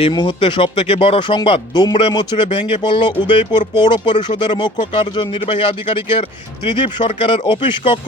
এই মুহূর্তে সব থেকে বড় সংবাদ, দুমড়ে মুচড়ে ভেঙে পড়ল উদয়পুর পৌর পরিষদের মুখ্য কার্যনির্বাহী আধিকারিকের ত্রিদীপ সরকারের অফিস কক্ষ।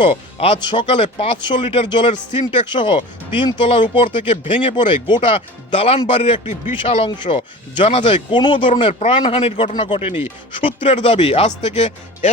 আজ সকালে পাঁচশো লিটার জলের সিনটেক সহ তিন তলার উপর থেকে ভেঙে পড়ে গোটা দালান বাড়ির একটি বিশাল অংশ। জানা যায়, কোনো ধরনের প্রাণহানির ঘটনা ঘটেনি। সূত্রের দাবি, আজ থেকে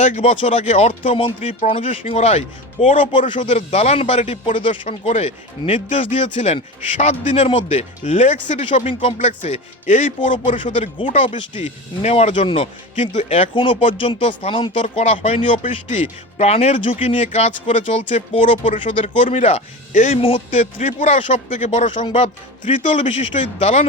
এক বছর আগে অর্থমন্ত্রী প্রণজিৎ সিংহ রায় পৌর পরিষদের দালান বাড়িটি পরিদর্শন করে নির্দেশ দিয়েছিলেন, সাত দিনের মধ্যে লেক সিটি শপিং কমপ্লেক্সে এই পৌর পরিষদের গোটা অফিসটি নেওয়ার জন্য। কিন্তু এখনও পর্যন্ত স্থানান্তর করা হয়নি অফিসটি। প্রাণের ঝুঁকি নিয়ে কাজ করে চলছে পৌর পরিষদের কর্মীরা। এই মুহূর্তে ত্রিপুরার সব থেকে বড় সংবাদ, ত্রিতল বিশিষ্ট এই দালান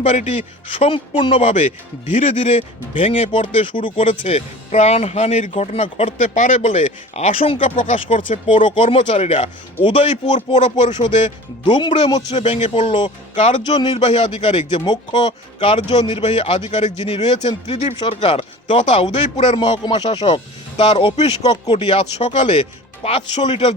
বাড়িটি সম্পূর্ণভাবে ধীরে ধীরে ভেঙে পড়তে শুরু করেছে। প্রাণহানির ঘটনা ঘটতে পারে বলে আশঙ্কা প্রকাশ করছে পৌর কর্মচারীরা। উদয়পুর পৌর পরিষদে দুমড়ে মুচড়ে ভেঙে পড়ল কার্যনির্বাহী আধিকারিক যে মুখ্য কার্যনির্বাহী আধিকারিক যিনি রয়েছেন ত্রিদীপ সরকার তথা উদয়পুরের মহকুমা শাসক, তার অফিস কক্ষটি আজ সকালে পাঁচশো লিটার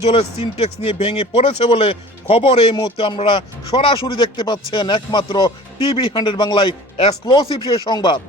জলের সিনটেক্স নিয়ে ভেঙে পড়েছে বলে খবর এই মুহূর্তে আমরা সরাসরি দেখতে পাচ্ছেন একমাত্র টিভি হান্ড্রেড বাংলায় এক্সক্লুসিভ সেই সংবাদ।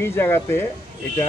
এই জায়গাতে এটা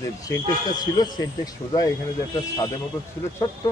যে সেন্টেক্সটা ছিল, সেন্টেক্স সোজা এখানে যে একটা ছাদের মতো ছিল, ছোট্ট।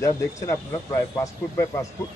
যা দেখছেন আপনারা প্রায় পাঁচ ফুট বাই পাঁচ ফুট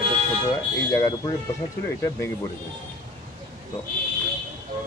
এটা ছোট এই জায়গার উপরে বসা ছিল এটা ভেঙে পড়ে গেছে। তো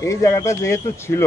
এই জায়গাটা যেহেতু ছিল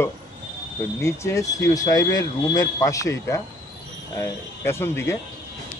তো নিচে সিও সাহেবের রুমের পাশে এটা পেছন দিকে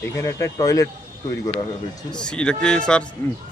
এখানে একটা টয়লেট তৈরি করা হয়েছিল। এটা কি স্যার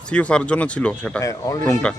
সিও স্যার জন্য ছিল সেটা? হ্যাঁ রুমটা?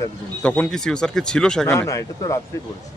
তখন কি সিও স্যার কি ছিল সেখানে? না এটা তো রাত্রে পড়েছে।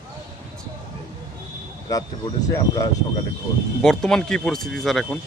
রাত্রে পড়েছে আমরা সকালে খবর বর্তমান কি পরিস্থিতি স্যার এখন?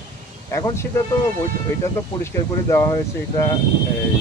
এখন সেটা তো এটা তো পরিষ্কার করে দেওয়া হয়েছে এটা এই,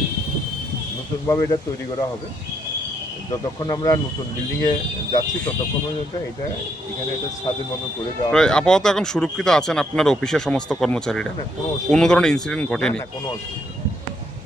নতুনভাবে এটা তৈরি করা হবে। যতক্ষণ আমরা নতুন বিল্ডিংয়ে যাচ্ছি ততক্ষণ পর্যন্ত এটা এখানে এটা ছাদের মতো করে দেওয়া আপাতত এখন সুরক্ষিত আছেন আপনার অফিসের সমস্ত কর্মচারীরা। কোনো ধরনের ইনসিডেন্ট ঘটেনি? কোনো অসুবিধা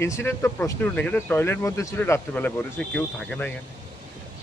ইনসিডেন্ট তো প্রশ্ন নেই এটা টয়লেট মধ্যে ছিল রাত্রেবেলা পড়েছে কেউ থাকে না এখানে।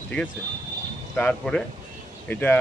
ঠিক আছে? তারপরে এটা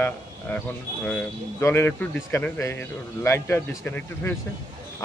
এখন জলের একটু ডিসকানেক্ট লাইনটা ডিসকানেক্টেড হয়েছে।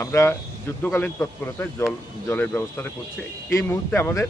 আমরা যুদ্ধকালীন তৎপরতায় জল জলের ব্যবস্থাটা করছি। এই মুহূর্তে আমাদের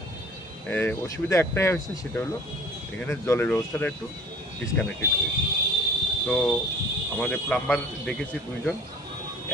অসুবিধা একটাই হয়েছে সেটা হলো এখানে জলের ব্যবস্থাটা একটু ডিসকানেক্টেড হয়েছে। তো আমাদের প্লাম্বার ডেকেছি দুইজন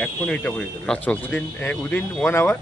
এখন এটা হয়ে যাবে। উইদিন উইদিন ওয়ান আওয়ার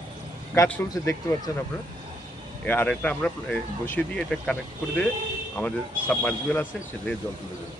কাজ চলছে দেখতে পাচ্ছেন আপনারা। আর একটা আমরা বসিয়ে দিয়ে এটা কানেক্ট করে দিয়ে আমাদের সাবমার্জিবল আছে সেটা জল তুলে দেবো।